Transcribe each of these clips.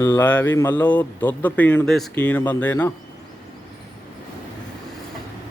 ਲੈ ਵੀ ਮੰਨ ਲਓ ਦੁੱਧ ਪੀਣ ਦੇ ਸਕੀਨ ਬੰਦੇ ਨਾ।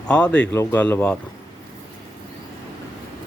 ਆਹ ਦੇਖ ਲਓ ਗੱਲਬਾਤ।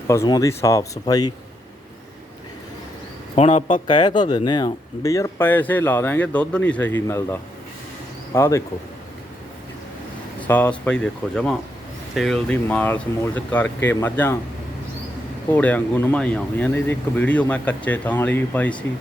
ਪਸ਼ੂਆਂ ਦੀ ਸਾਫ਼ ਸਫ਼ਾਈ। ਹੁਣ ਆਪਾਂ ਕਹਿ ਤਾਂ ਦਿੰਨੇ ਆ ਵੀ ਯਾਰ ਪੈਸੇ ਲਾ ਦਾਂਗੇ ਦੁੱਧ ਨਹੀਂ ਸਹੀ ਮਿਲਦਾ। ਆਹ ਦੇਖੋ। ਸਾਫ਼ ਸਫ਼ਾਈ ਦੇਖੋ ਜਮਾ। ਤੇਲ ਦੀ ਮਾਲਸ ਮੂਲਸ ਕਰਕੇ ਮੱਝਾਂ ਘੋੜਿਆਂ ਵਾਂਗੂ ਨਮਾਈਆਂ ਹੋਈਆਂ ਨੇ। ਇਹਦੀ ਇੱਕ ਵੀਡੀਓ ਮੈਂ ਕੱਚੇ ਥਾਂ ਵਾਲੀ ਵੀ ਪਾਈ ਸੀ।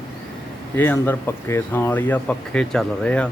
ਇਹ ਅੰਦਰ ਪੱਕੇ ਥਾਂ ਵਾਲੀ ਆ, ਪੱਖੇ ਚੱਲ ਰਹੇ ਆ।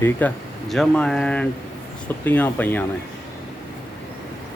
ਠੀਕ ਆ, ਜਮਾ ਸੁੱਤੀਆਂ ਪਈਆਂ ਨੇ।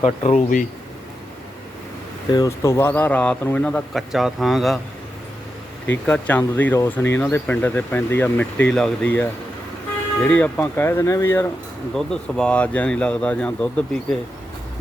ਕਟਰੂ ਵੀ। ਤੇ ਉਸ ਤੋਂ ਬਾਅਦ ਆ ਰਾਤ ਨੂੰ ਇਹਨਾਂ ਦਾ ਕੱਚਾ ਥਾਂ ਗਾ। ਠੀਕ ਆ, ਚੰਦ ਦੀ ਰੋਸ਼ਨੀ ਇਹਨਾਂ ਦੇ ਪਿੰਡ ਤੇ ਪੈਂਦੀ ਆ, ਮਿੱਟੀ ਲੱਗਦੀ ਆ। ਜਿਹੜੀ ਆਪਾਂ ਕਹਿ ਦਿੰਦੇ ਵੀ ਯਾਰ ਦੁੱਧ ਸਵਾਦ ਜਾਂ ਨਹੀਂ ਲੱਗਦਾ ਜਾਂ ਦੁੱਧ ਪੀ ਕੇ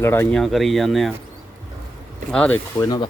ਲੜਾਈਆਂ ਕਰੀ ਜਾਂਦੇ ਆ। ਆਹ ਦੇਖੋ ਇਹਨਾਂ ਦਾ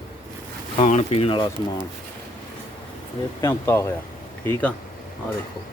ਖਾਣ ਪੀਣ ਵਾਲਾ ਸਮਾਨ। ਇਹ ਭਿਉਂਤਾ ਹੋਇਆ। ਠੀਕ ਆ? ਆਹ ਦੇਖੋ।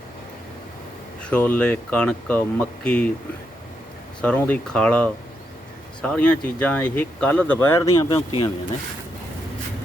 ਛੋਲੇ, ਕਣਕ, ਮੱਕੀ, ਸਰੋਂ ਦੀ ਖਾਲ, ਸਾਰੀਆਂ ਚੀਜ਼ਾਂ ਇਹ ਕੱਲ ਦੁਪਹਿਰ ਦੀਆਂ ਭਿਉਂਤੀਆਂ ਹੋਈਆਂ ਨੇ।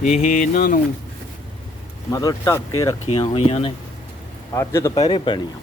ਇਹ ਇਹਨਾਂ ਨੂੰ ਮਤਲਬ ਢੱਕ ਕੇ ਰੱਖੀਆਂ ਹੋਈਆਂ ਨੇ। ਅੱਜ ਦੁਪਹਿਰੇ ਪੈਣੀਆਂ।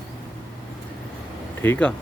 ਠੀਕ ਆ?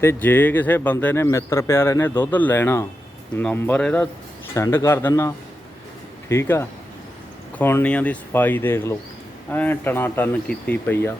ਤੇ ਜੇ ਕਿਸੇ ਬੰਦੇ ਨੇ ਮਿੱਤਰ ਪਿਆਰੇ ਨੇ ਦੁੱਧ ਲੈਣਾ, ਨੰਬਰ ਇਹਦਾ ਸੈਂਡ ਕਰ ਦੇਣਾ ਠੀਕ ਆ? ਖੋਣੀਆਂ ਦੀ ਸਫ਼ਾਈ ਦੇਖ ਲਓ। ਐ ਟਣਾ ਟਨ ਕੀਤੀ ਪਈ ਆ।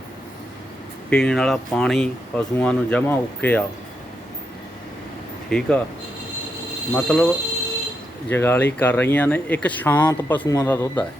ਪੀਣ ਵਾਲਾ ਪਾਣੀ ਪਸ਼ੂਆਂ ਨੂੰ ਜਮਾ ਓਕੇ ਆ। ਠੀਕ ਆ। ਮਤਲਬ ਜਗਾਲੀ ਕਰ ਰਹੀਆਂ ਨੇ, ਇੱਕ ਸ਼ਾਂਤ ਪਸ਼ੂਆਂ ਦਾ ਦੁੱਧ ਹੈ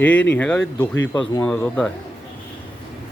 ਇਹ ਨਹੀਂ ਹੈਗਾ ਵੀ ਦੁਖੀ ਪਸ਼ੂਆਂ ਦਾ ਦੁੱਧ ਹੈ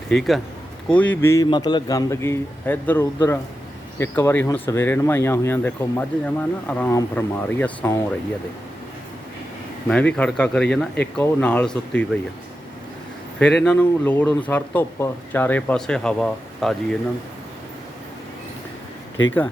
ਠੀਕ ਆ। ਕੋਈ ਵੀ ਮਤਲਬ ਗੰਦਗੀ ਇੱਧਰ ਉੱਧਰ, ਇੱਕ ਵਾਰੀ ਹੁਣ ਸਵੇਰੇ ਨਵਾਈਆਂ ਹੋਈਆਂ ਦੇਖੋ, ਮੱਝ ਜਮਾ ਨਾ ਆਰਾਮ ਫਰਮਾ ਰਹੀ ਆ, ਸੌਂ ਰਹੀ ਆ ਦੇ ਮੈਂ ਵੀ ਖੜਕਾ ਕਰੀ ਜਾਣਾ ਇੱਕ ਉਹ ਨਾਲ ਸੁੱਤੀ ਪਈ ਆ। ਫਿਰ ਇਹਨਾਂ ਨੂੰ ਲੋੜ ਅਨੁਸਾਰ ਧੁੱਪ, ਚਾਰੇ ਪਾਸੇ ਹਵਾ, ਤਾਜੀ ਇਹਨਾਂ ਨੂੰ। ਠੀਕ ਆ?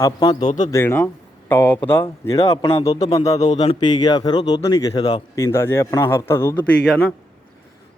ਆਪਾਂ ਦੁੱਧ ਦੇਣਾ ਟੌਪ ਦਾ, ਜਿਹੜਾ ਆਪਣਾ ਦੁੱਧ ਬੰਦਾ ਦੋ ਦਿਨ ਪੀ ਗਿਆ, ਫਿਰ ਉਹ ਦੁੱਧ ਨਹੀਂ ਕਿਸੇ ਦਾ ਪੀਂਦਾ। ਜੇ ਆਪਣਾ ਹਫਤਾ ਦੁੱਧ ਪੀ ਗਿਆ ਨਾ,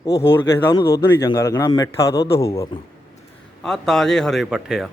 ਉਹ ਹੋਰ ਕਿਸੇ ਦਾ ਉਹਨੂੰ ਦੁੱਧ ਨਹੀਂ ਚੰਗਾ ਲੱਗਣਾ, ਮਿੱਠਾ ਦੁੱਧ ਹੋਊ ਆਪਣਾ। ਆ ਤਾਜ਼ੇ ਹਰੇ ਪੱਠੇ ਆ।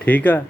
ਠੀਕ ਆ?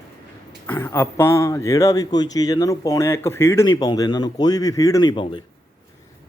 ਆਪਾਂ ਜਿਹੜਾ ਵੀ ਕੋਈ ਚੀਜ਼ ਇਹਨਾਂ ਨੂੰ ਪਾਉਣੇ ਆ, ਇੱਕ ਫੀਡ ਨਹੀਂ ਪਾਉਂਦੇ ਇਹਨਾਂ ਨੂੰ, ਕੋਈ ਵੀ ਫੀਡ ਨਹੀਂ ਪਾਉਂਦੇ।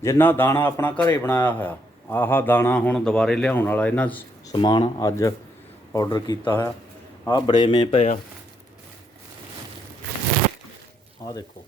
ਜਿੰਨਾ ਦਾਣਾ ਆਪਣਾ ਘਰੇ ਬਣਾਇਆ ਹੋਇਆ, ਆਹ ਦਾਣਾ ਹੁਣ ਦੁਬਾਰੇ ਲਿਆਉਣ ਵਾਲਾ, ਇਹਨਾਂ ਸਮਾਨ ਅੱਜ ਆਰਡਰ ਕੀਤਾ ਹੋਇਆ। ਆਹ ਬੜੇਵੇਂ ਪਿਆ ਆ। ਆਹ ਦੇਖੋ,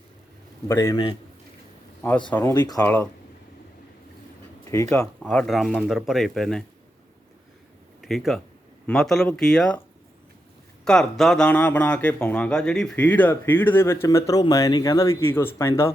ਬੜੇਵੇਂ। ਆਹ ਸਰੋਂ ਦੀ ਖਾਲ। ਠੀਕ ਆ, ਆਹ ਡਰਮ ਅੰਦਰ ਭਰੇ ਪਏ ਨੇ। ਠੀਕ ਆ, ਮਤਲਬ ਕੀ ਆ ਘਰ ਦਾ ਦਾਣਾ ਬਣਾ ਕੇ ਪਾਉਣਾਗਾ। ਜਿਹੜੀ ਫੀਡ ਆ, ਫੀਡ ਦੇ ਵਿੱਚ ਮਿੱਤਰੋ, ਮੈਂ ਨਹੀਂ ਕਹਿੰਦਾ ਵੀ ਕੀ ਕੁਛ ਪੈਂਦਾ,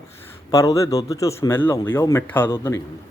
ਪਰ ਉਹਦੇ ਦੁੱਧ ਚੋਂ ਸਮੈਲ ਆਉਂਦੀ ਆ, ਉਹ ਮਿੱਠਾ ਦੁੱਧ ਨਹੀਂ ਹੁੰਦਾ।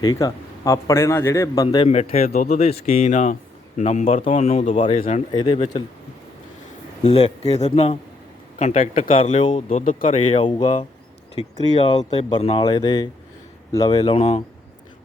ਠੀਕ ਆ? ਆਪਣੇ ਨਾਲ ਜਿਹੜੇ ਬੰਦੇ ਮਿੱਠੇ ਦੁੱਧ ਦੇ ਸ਼ਕੀਨ ਆ, ਨੰਬਰ ਤੁਹਾਨੂੰ ਦੁਬਾਰੇ ਸੈਂਡ, ਇਹਦੇ ਵਿੱਚ ਲਿਖ ਕੇ ਦੇਣਾ ਕੰਟੈਕਟ ਕਰ ਲਿਓ, ਦੁੱਧ ਘਰੇ ਆਊਗਾ, ਠਿਕਰੀ ਵਾਲ ਤੇ ਬਰਨਾਲੇ ਦੇ ਲਵੇ ਲਾਉਣਾ,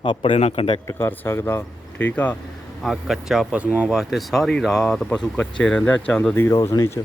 ਆਪਣੇ ਨਾਲ ਕੰਟੈਕਟ ਕਰ ਸਕਦਾ, ਠੀਕ ਆ? ਆ ਕੱਚਾ ਪਸ਼ੂਆਂ ਵਾਸਤੇ ਸਾਰੀ ਰਾਤ ਪਸ਼ੂ ਕੱਚੇ ਰਹਿੰਦੇ ਆ, ਚੰਦ ਦੀ ਰੋਸ਼ਨੀ 'ਚ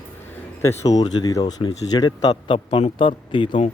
ਤੇ ਸੂਰਜ ਦੀ ਰੋਸ਼ਨੀ 'ਚ। ਜਿਹੜੇ ਤੱਤ ਆਪਾਂ ਨੂੰ ਧਰਤੀ ਤੋਂ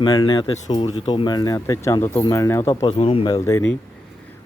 ਮਿਲਣੇ ਆ ਤੇ ਸੂਰਜ ਤੋਂ ਮਿਲਣੇ ਆ ਤੇ ਚੰਦ ਤੋਂ ਮਿਲਣੇ ਆ, ਉਹ ਤਾਂ ਪਸ਼ੂ ਨੂੰ ਮਿਲਦੇ ਨਹੀਂ।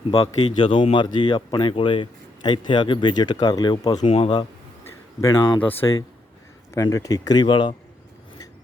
ਬਾਕੀ ਜਦੋਂ ਮਰਜ਼ੀ ਆਪਣੇ ਕੋਲੇ ਇੱਥੇ ਆ ਕੇ ਵਿਜ਼ਿਟ ਕਰ ਲਿਓ ਪਸ਼ੂਆਂ ਦਾ, ਬਿਨਾਂ ਦੱਸੇ ਪਿੰਡ ਠੀਕਰੀ ਵਾਲਾ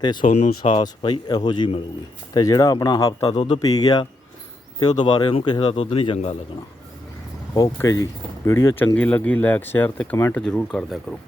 ਤੇ ਸੋਨੂੰ ਸਾਫ਼ ਸਫ਼ਾਈ ਇਹੋ ਜੀ ਮਿਲੂਗੀ। ਤੇ ਜਿਹੜਾ ਆਪਣਾ ਹਫਤਾ ਦੁੱਧ ਪੀ ਗਿਆ ਤੇ ਉਹ ਦੁਬਾਰੇ ਉਹਨੂੰ ਕਿਸੇ ਦਾ ਦੁੱਧ ਨਹੀਂ ਚੰਗਾ ਲੱਗਣਾ। ਓਕੇ ਜੀ। ਵੀਡੀਓ ਚੰਗੀ ਲੱਗੀ ਲਾਈਕ ਸ਼ੇਅਰ ਤੇ ਕਮੈਂਟ ਜ਼ਰੂਰ ਕਰ ਕਰੋ।